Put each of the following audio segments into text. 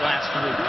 last week.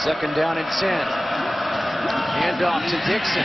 Second down and 10. Handoff to Dixon.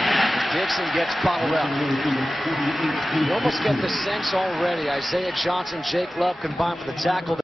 Dixon gets bottled up. You almost get the sense already. Isaiah Johnson, Jake Love combined for the tackle. The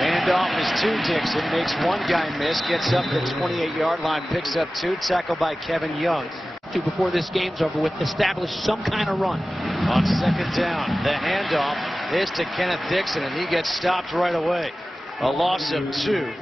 handoff is to Dixon. Makes one guy miss. Gets up the 28-yard line. Picks up two. Tackled by Kevin Young. To before this game's over with, establish some kind of run. On second down, the handoff is to Kenneth Dixon, and he gets stopped right away. A loss of two.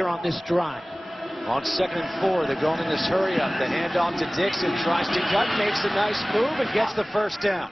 Here on this drive. On second and four, they're going in this hurry up. The handoff to Dixon, tries to cut, makes a nice move, and gets the first down.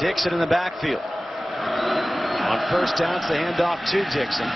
Dixon in the backfield. On first down, it's the handoff to Dixon.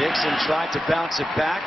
Dixon tried to bounce it back.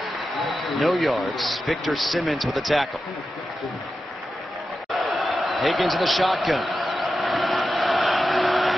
No yards. Victor Simmons with a tackle. Higgins in the shotgun.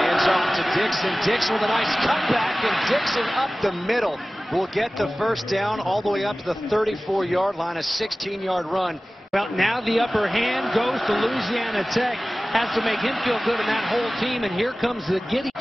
Hands off to Dixon. Dixon with a nice cutback, and Dixon up the middle will get the first down all the way up to the 34-yard line, a 16-yard run. Well, now the upper hand goes to Louisiana Tech. Has to make him feel good in that whole team, and here comes the Giddies.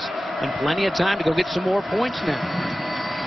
And plenty of time to go get some more points now.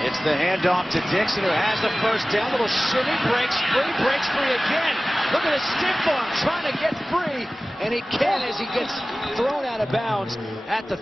It's the handoff to Dixon, who has the first down. Little shimmy, breaks free, breaks free again. Look at his stiff arm trying to get free, and he can as he gets thrown out of bounds at the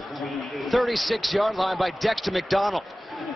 36-yard line by Dexter McDonald.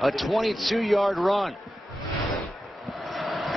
A 22-yard run.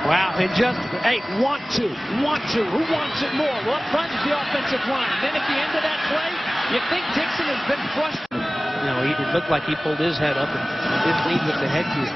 Wow, and just, hey, want to, want to. Who wants it more? Well, up front is the offensive line. Then at the end of that play, you think Dixon has been frustrated. You know, he, it looked like he pulled his head up and didn't lead with the headgear.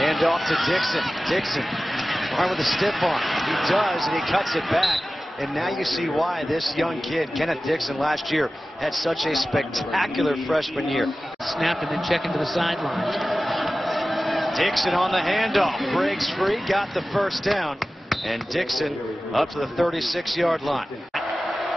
Hand off to Dixon. Dixon, arm with a stiff arm. He does, and he cuts it back. And now you see why this young kid, Kenneth Dixon, last year had such a spectacular freshman year. Snap and then check into the sidelines. Dixon on the handoff, breaks free, got the first down, and Dixon up to the 36-yard line.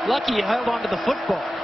Lucky he held on to the football.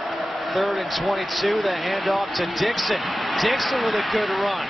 Third and 22, the handoff to Dixon. Dixon with a good run.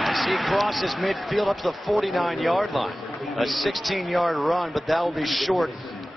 As he crosses midfield up to the 49-yard line. A 16-yard run, but that will be short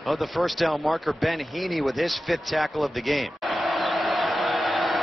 of the first down marker. Ben Heeney with his fifth tackle of the game.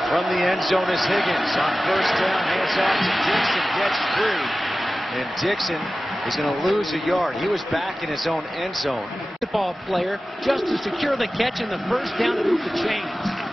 From the end zone is Higgins. On first down, hands off to Dixon. Gets free. And Dixon is going to lose a yard. He was back in his own end zone. Football player just to secure the catch in the first down to move the chains.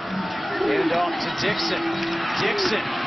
Hand off to Dixon. Dixon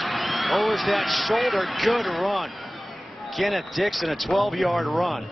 lowers that shoulder. Good run. Kenneth Dixon, a 12-yard run.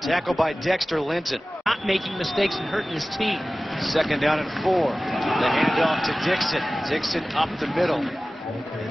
Tackled by Dexter Linton. Not making mistakes and hurting his team. Second down and four. The handoff to Dixon. Dixon up the middle.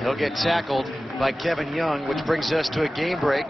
He'll get tackled by Kevin Young, which brings us to a game break.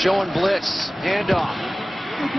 Showing blitz. Handoff.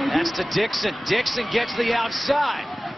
That's to Dixon. Dixon gets the outside.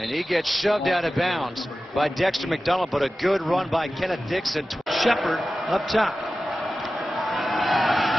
And he gets shoved out of bounds by Dexter McDonald, but a good run by Kenneth Dixon. Shepard up top.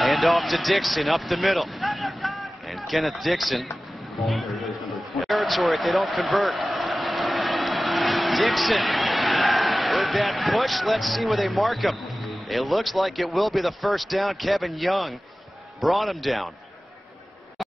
Hand off to Dixon up the middle. And Kenneth Dixon. Territory if they don't convert. Dixon with that push. Let's see where they mark him. It looks like it will be the first down. Kevin Young brought him down.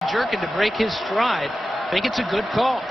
Jerking to break his stride. I think it's a good call.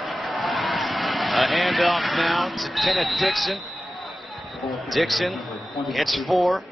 A handoff now to Kenneth Dixon. Dixon gets four.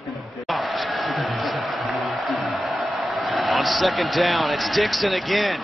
On second down, it's Dixon again.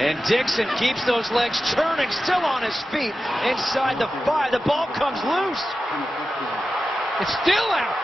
And Dixon keeps those legs churning, still on his feet inside the five. The ball comes loose. It's still out.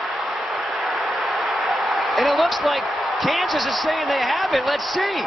And it looks like Kansas is saying they have it. Let's see.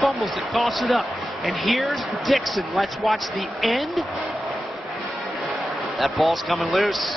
Fumbles it, toss it up. And here's Dixon. Let's watch the end. That ball's coming loose.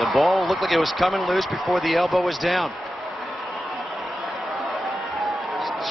The ball looked like it was coming loose before the elbow was down.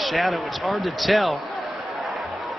Shadow, it's hard to tell.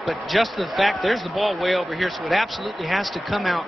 But just the fact there's the ball way over here, so it absolutely has to come out.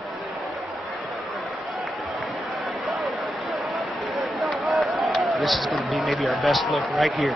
This is going to be maybe our best look right here.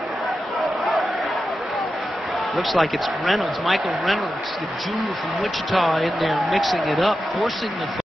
Looks like it's Reynolds, Michael Reynolds, the junior from Wichita, in there mixing it up, forcing the